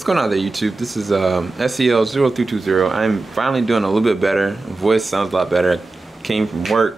What's going on there, YouTube? This is um, SEL0320. I'm finally doing a little bit better. Voice sounds a lot better. Came from work,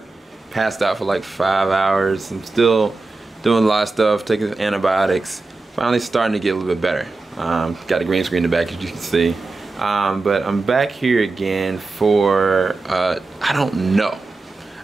passed out for like five hours. I'm still doing a lot of stuff, taking antibiotics. Finally starting to get a little bit better. Um, got a green screen in the back, as you can see. Um, but I'm back here again for, uh, I don't know.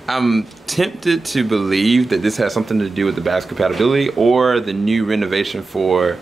I'm tempted to believe that this has something to do with the backwards compatibility or the new renovation for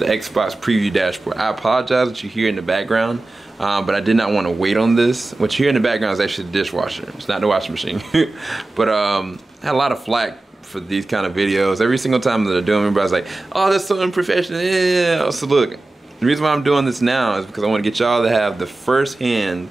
the Xbox preview dashboard. I apologize what you hear in the background, uh, but I did not want to wait on this. What you hear in the background is actually the dishwasher. It's not the washing machine. but um, I had a lot of flack for these kind of videos. Every single time that I do them, everybody's like, oh, that's so unprofessional. Yeah. So look, the reason why I'm doing this now is because I want to get y'all to have the first hand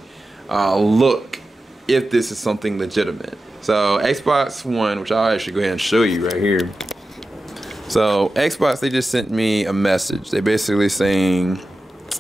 uh, look if this is something legitimate. So Xbox One, which I'll actually go ahead and show you right here. So Xbox, they just sent me a message. They're basically saying,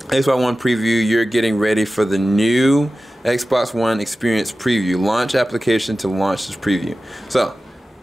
Xbox One preview, you're getting ready for the new Xbox One experience preview. Launch application to launch this preview. So,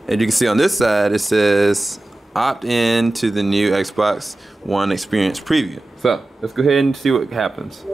as you can see on this side, it says opt in to the new Xbox One experience preview. So, let's go ahead and see what happens.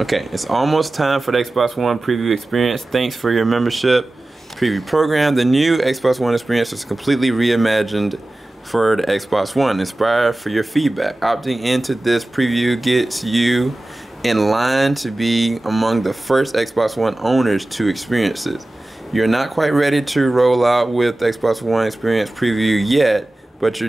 Okay, it's almost time for the Xbox One preview experience. Thanks for your membership preview program. The new Xbox One experience is completely reimagined for the Xbox One. Inspired for your feedback. Opting into this preview gets you in line to be among the first Xbox One owners to experience it. You're not quite ready to roll out with Xbox One Experience Preview yet, but you're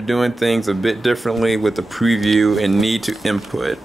doing things a bit differently with the preview and need to input.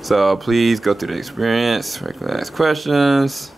So please go through the experience, ask questions.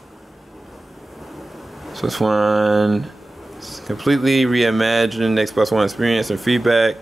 This one completely reimagined Xbox One experience and feedback.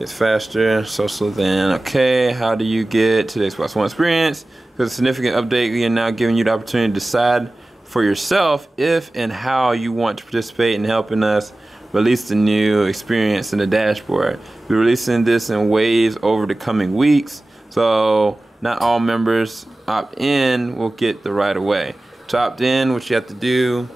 It's faster, social than okay. How do you get to the Xbox One experience? Because a significant update, we are now giving you the opportunity to decide for yourself if and how you want to participate in helping us release the new experience in the dashboard. We're releasing this in waves over the coming weeks, so not all members opt in will get the right away. To opt in, what you have to do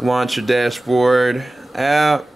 launch your dashboard app,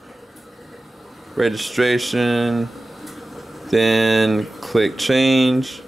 registration, then click change,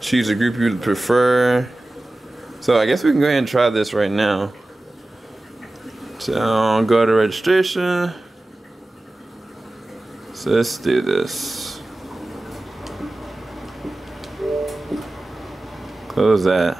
choose a group you prefer. So I guess we can go ahead and try this right now. So I'll go to registration. So let's do this. Close that.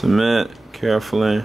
Submit carefully.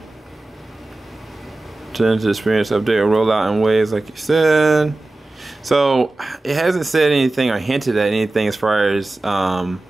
Turn to experience update rollout in ways like you said. So it hasn't said anything or hinted at anything as far as um,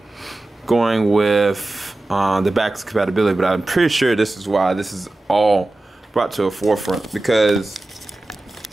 going with uh, the backwards compatibility, but I'm pretty sure this is why this is all brought to a forefront because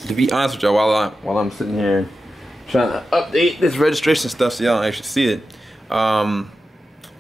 to be honest with y'all, while I'm, while I'm sitting here trying to update this registration stuff so y'all actually see it, um,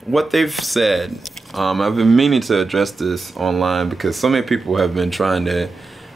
what they've said um, I've been meaning to address this online because so many people have been trying to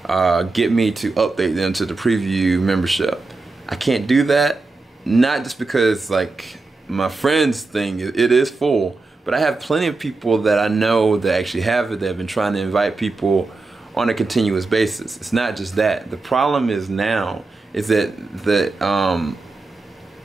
uh, get me to update them to the preview membership. I can't do that, not just because like my friends thing, it is full, but I have plenty of people that I know that actually have it that have been trying to invite people on a continuous basis. It's not just that. The problem is now is that the um,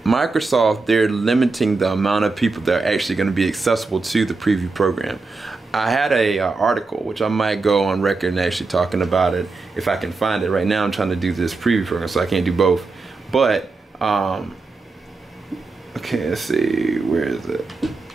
Microsoft, they're limiting the amount of people that are actually going to be accessible to the preview program. I had a uh, article which I might go on record and actually talking about it if I can find it. Right now, I'm trying to do this preview program, so I can't do both. But um, okay, let's see, where is it?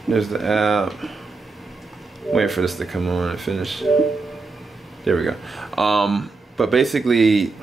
There's the app. Wait for this to come on and finish. There we go. Um, but basically,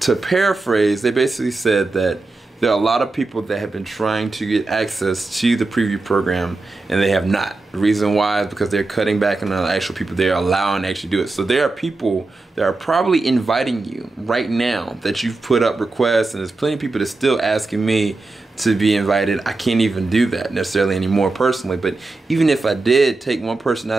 to paraphrase, they basically said that there are a lot of people that have been trying to get access to the preview program and they have not. The reason why is because they're cutting back on the actual people they're allowing to actually do it. So there are people that are probably inviting you right now that you've put up requests and there's plenty of people that still asking me to be invited. I can't even do that necessarily anymore personally, but even if I did take one person out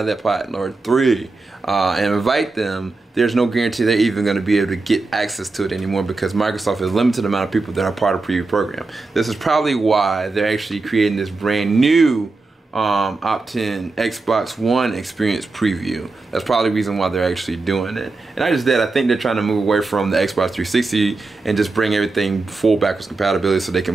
of that pot or three uh, and invite them, there's no guarantee they're even going to be able to get access to it anymore because Microsoft has limited amount of people that are part of preview program. This is probably why they're actually creating this brand new um, opt-in Xbox One experience preview. That's probably the reason why they're actually doing it. And I just did. I think they're trying to move away from the Xbox 360 and just bring everything full backwards compatibility so they can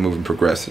move and progress.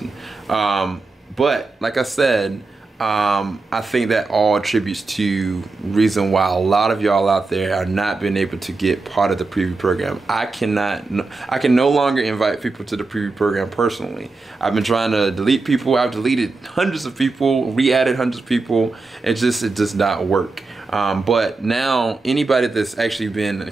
Um, but like I said, um, I think that all attributes to reason why a lot of y'all out there are not being able to get part of the preview program. I cannot, I can no longer invite people to the preview program personally. I've been trying to delete people. I've deleted hundreds of people, re-added hundreds of people. It just, it does not work. Um, but now anybody that's actually been a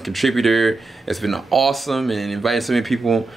contributor, it's been awesome and inviting so many people,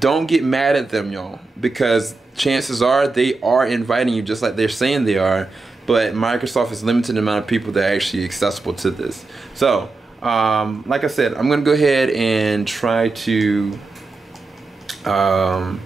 don't get mad at them, y'all, because chances are they are inviting you just like they're saying they are, but Microsoft is limited the amount of people that are actually accessible to this. So, um, like I said, I'm gonna go ahead and try to um,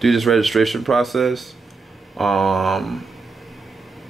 do this registration process um,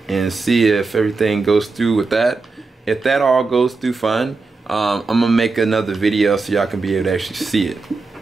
and see if everything goes through with that. If that all goes through fine, um, I'm gonna make another video so y'all can be able to actually see it.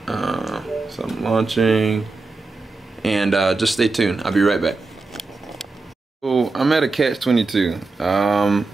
Uh, so I'm launching and uh, just stay tuned. I'll be right back. So I'm at a catch 22. Um,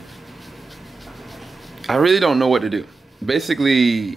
I really don't know what to do. Basically,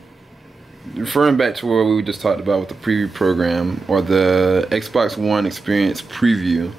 referring back to what we just talked about with the preview program or the Xbox One experience preview,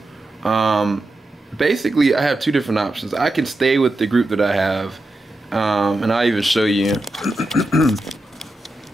um, basically I have two different options. I can stay with the group that I have, um, and I'll even show you.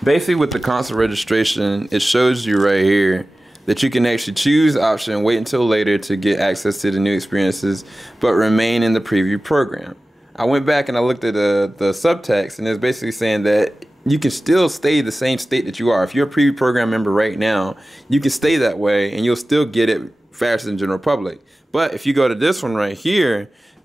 basically with the console registration, it shows you right here that you can actually choose option wait until later to get access to the new experiences, but remain in the preview program. I went back and I looked at the, the subtext, and it's basically saying that you can still stay the same state that you are. If you're a preview program member right now, you can stay that way and you'll still get it faster than general public. But if you go to this one right here,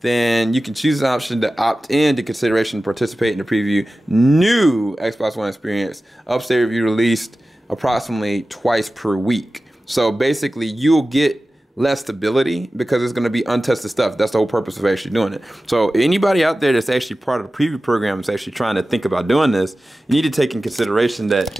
then you can choose the option to opt in to consideration to participate in the preview new Xbox One experience. Upstate review released approximately twice per week. So basically, you'll get less stability because it's going to be untested stuff. That's the whole purpose of actually doing it. So anybody out there that's actually part of the preview program is actually trying to think about doing this, you need to take in consideration that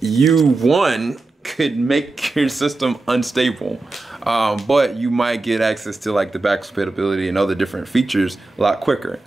you one could make your system unstable, um, but you might get access to like the back compatibility and other different features a lot quicker.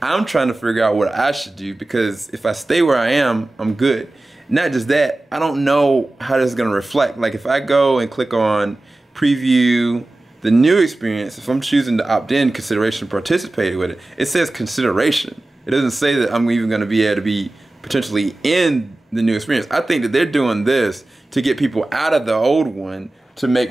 I'm trying to figure out what I should do because if I stay where I am, I'm good not just that, I don't know how this is going to reflect. Like if I go and click on preview the new experience, if I'm choosing to opt in consideration participating with it, it says consideration. It doesn't say that I'm even going to be able to be potentially in the new experience. I think that they're doing this to get people out of the old one to make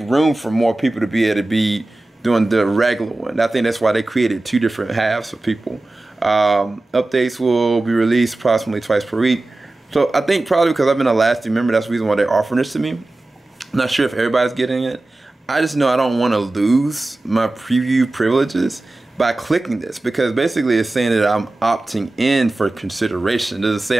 room for more people to be able to be doing the regular one. I think that's why they created two different halves for people. Um, updates will be released approximately twice per week. So I think probably because I've been a lasting member, that's the reason why they're offering this to me. I'm not sure if everybody's getting it. I just know I don't want to lose my preview privileges by clicking this because basically it's saying that I'm opting in for consideration. It doesn't say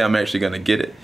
I'm actually going to get it.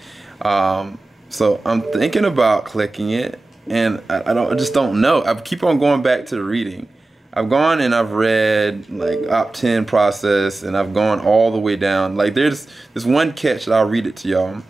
Um, so I'm thinking about clicking it and I, I, don't I just don't know. I keep on going back to the reading. I've gone and I've read like opt-in process and I've gone all the way down. Like there's this one catch that I'll read it to y'all.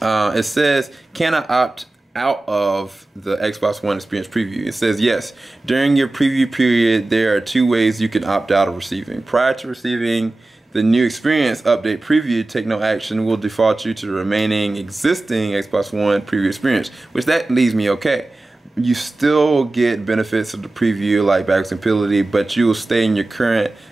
Uh, it says, can I opt out of the Xbox One Experience preview? It says, yes. During your preview period, there are two ways you can opt out of receiving. Prior to receiving the new experience update preview, take no action will default you to the remaining existing Xbox One preview experience, which that leaves me okay. You still get benefits of the preview like backwards compatibility, but you will stay in your current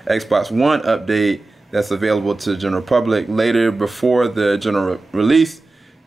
Xbox One update that's available to the general public later before the general release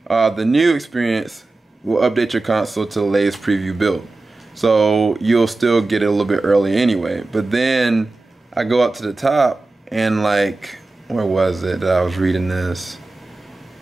uh, the new experience will update your console to the latest preview build. So you'll still get it a little bit early anyway. But then I go up to the top and like, where was it that I was reading this?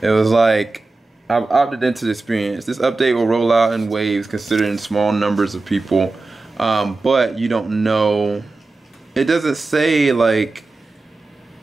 It was like, I've opted into the experience. This update will roll out in waves considering small numbers of people. Um, but you don't know, it doesn't say like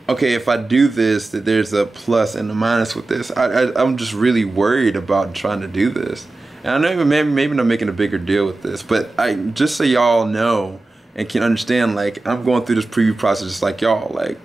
okay, if I do this, that there's a plus and a minus with this. I, I am just really worried about trying to do this. And I know maybe maybe I'm making a bigger deal with this, but I just so y'all know and can understand, like I'm going through this preview process just like y'all. Like,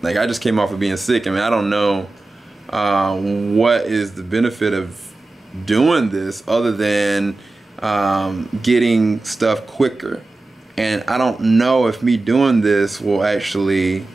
like I just came off of being sick. I mean, I don't know uh, what is the benefit of doing this other than um, getting stuff quicker And I don't know if me doing this will actually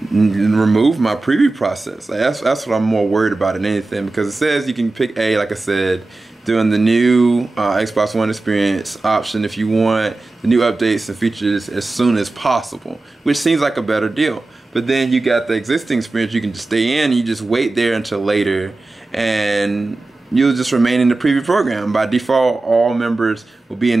remove my preview process. Like, that's that's what I'm more worried about than anything because it says you can pick A, like I said, doing the new uh, Xbox One experience option if you want the new updates and features as soon as possible, which seems like a better deal. But then you got the existing experience, you can just stay in, you just wait there until later, and you'll just remain in the preview program. By default, all members will be in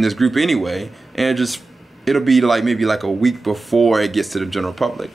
this group anyway, and just it'll be like maybe like a week before it gets to the general public.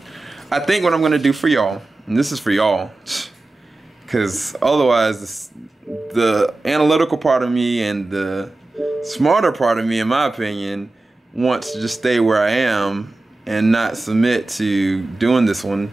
I think what I'm gonna do for y'all, and this is for y'all, because otherwise, the analytical part of me and the smarter part of me, in my opinion, wants to just stay where I am and not submit to doing this one.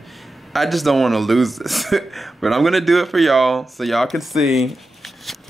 I just don't want to lose this, but I'm gonna do it for y'all so y'all can see.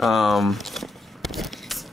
Um,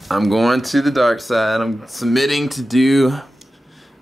I'm going to the dark side. I'm submitting to do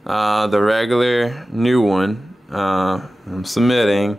uh, the regular new one. Uh, I'm submitting.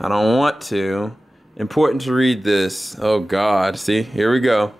I don't want to. Important to read this. Oh God, see, here we go.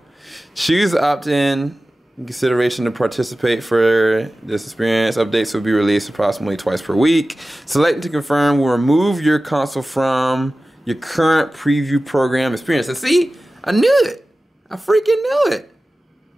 Choose opt-in consideration to participate for this experience. Updates will be released approximately twice per week. Selecting to confirm will remove your console from your current preview program experience. And see, I knew it. I freaking knew it.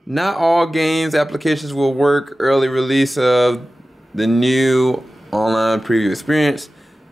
Not all games applications will work early release of the new online preview experience.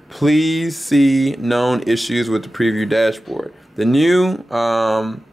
Please see known issues with the preview dashboard. The new um,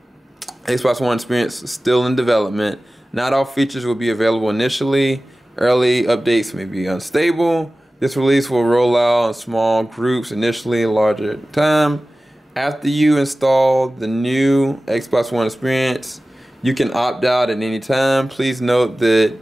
Xbox One experience is still in development. Not all features will be available initially. Early updates may be unstable. This release will roll out in small groups initially, larger time. After you install the new Xbox One experience, you can opt out at any time. Please note that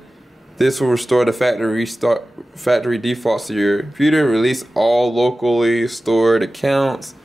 this will restore the factory restart factory defaults to your computer. Release all locally stored accounts.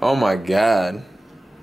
Oh my god.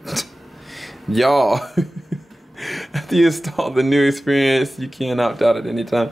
Y'all. After you install the new experience, you can opt out at any time.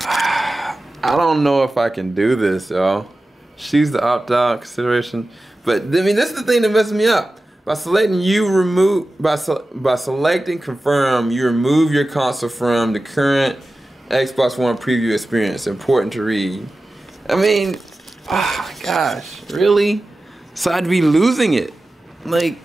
I don't know if I can do this, y'all. Choose the opt out consideration. But I mean, this is the thing that messes me up. By selecting you remove by by selecting confirm, you remove your console from the current Xbox One preview experience. Important to read. I mean, oh my gosh, really? So I'd be losing it. Like,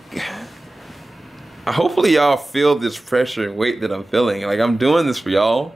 I hopefully y'all feel this pressure and weight that I'm feeling. Like I'm doing this for y'all,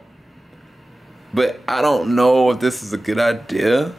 but I don't know if this is a good idea.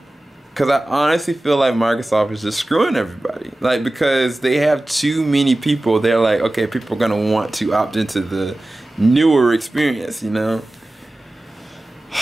Cause I honestly feel like Microsoft is just screwing everybody. Like because they have too many people. They're like, okay, people are gonna want to opt into the newer experience. You know.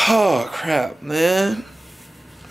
Oh crap, man.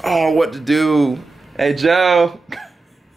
Oh, what to do? Hey Joe.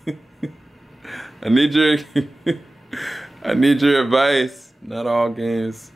I need your I need your advice. Not all games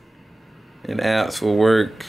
and apps will work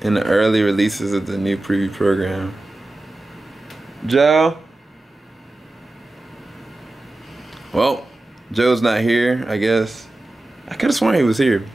in the early releases of the new preview program. Joe? Well, Joe's not here, I guess. I could have sworn he was here.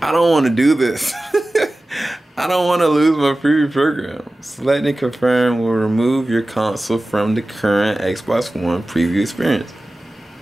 I don't want to do this. I don't want to lose my preview program. Select and confirm will remove your console from the current Xbox One preview experience.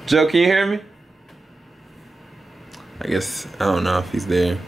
Joe, can you hear me? I guess I don't know if he's there.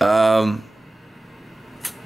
Um,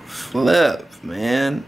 flip, man.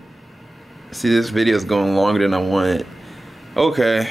See, this video is going longer than I wanted. Okay.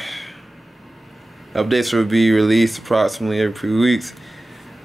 Updates will be released approximately every few weeks.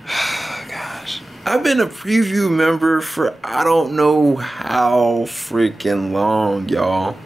Gosh. I've been a preview member for I don't know how freaking long, y'all.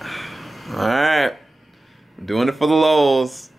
Alright. I'm doing it for the lows.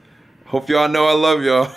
Hope y'all know I love y'all.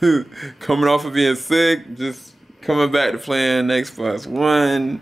Coming off of being sick, just coming back to playing Xbox One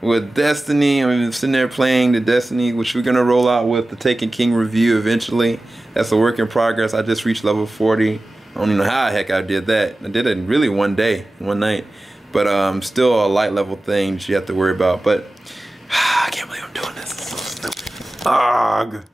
with Destiny. I'm sitting there playing the Destiny, which we're gonna roll out with the Taken King review eventually. That's a work in progress. I just reached level 40. I don't even know how the heck I did that. I did it in really one day, one night. But um, still a light level thing that you have to worry about. But I can't believe I'm doing this. It's so stupid. Ugh.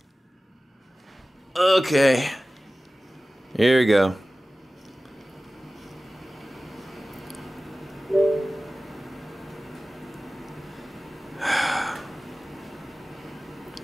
Okay. Here we go.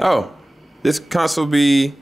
Oh, this console be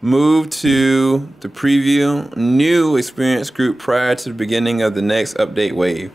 moved to the preview new experience group prior to the beginning of the next update wave.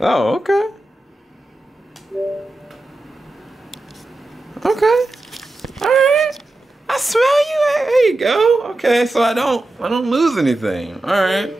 Oh, okay. Okay. All right. I smell you. There you go. Okay, so I don't I don't lose anything. All right.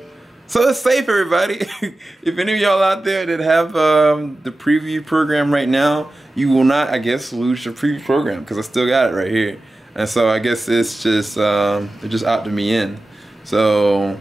So it's safe, everybody. if any of y'all out there that have um, the preview program right now, you will not, I guess, lose your preview program because I still got it right here. And so I guess it's just um, they're just opted me in. So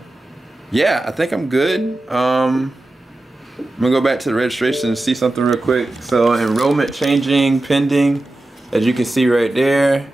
yeah, I think I'm good. Um, I'm gonna go back to the registration and see something real quick. So enrollment changing pending, as you can see right there.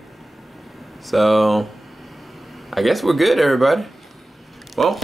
So I guess we're good, everybody. Well,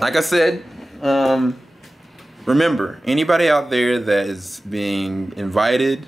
like I said, um, remember anybody out there that is being invited,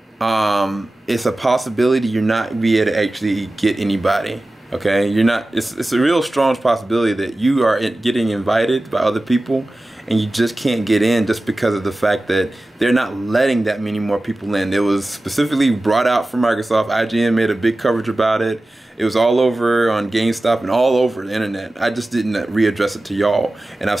um, it's a possibility you're not be able to actually get anybody. Okay, you're not. It's it's a real strong possibility that you are getting invited by other people, and you just can't get in just because of the fact that they're not letting that many more people in. It was specifically brought out from Microsoft. IGN made a big coverage about it. It was all over on GameSpot and all over the internet. I just didn't readdress it to y'all. And I've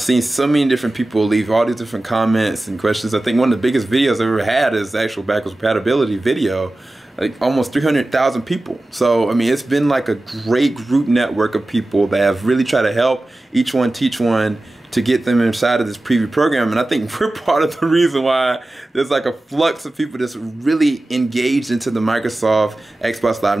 seen so many different people leave all these different comments and questions. I think one of the biggest videos I've ever had is actual backwards compatibility video like almost 300,000 people. So, I mean, it's been like a great group network of people that have really tried to help each one teach one to get them inside of this preview program. And I think we're part of the reason why there's like a flux of people that's really engaged into the Microsoft Xbox Live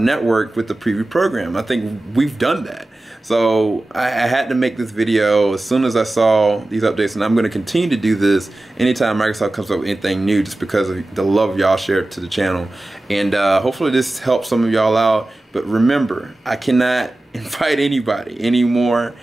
network with the preview program. I think we've done that. So I, I had to make this video as soon as I saw these updates, and I'm going to continue to do this anytime Microsoft comes up with anything new, just because of the love y'all share to the channel. And uh, hopefully this helps some of y'all out. But remember, I cannot invite anybody anymore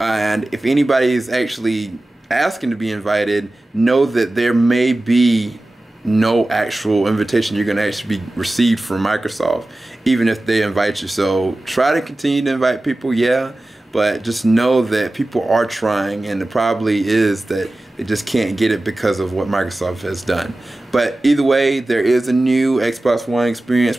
and if anybody is actually asking to be invited, know that there may be no actual invitation you're going to actually be received from Microsoft, even if they invite you. So try to continue to invite people, yeah, but just know that people are trying, and it probably is that they just can't get it because of what Microsoft has done. But either way, there is a new Xbox One experience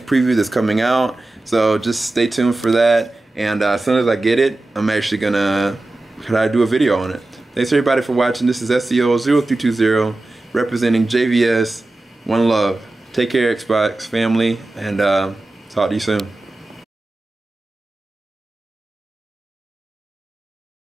preview that's coming out, so just stay tuned for that. And uh, as soon as I get it, I'm actually going to could I do a video on it. Thanks everybody for watching. This is SEO0320 representing JVS. One love. Take care, Xbox family, and uh, talk to you soon.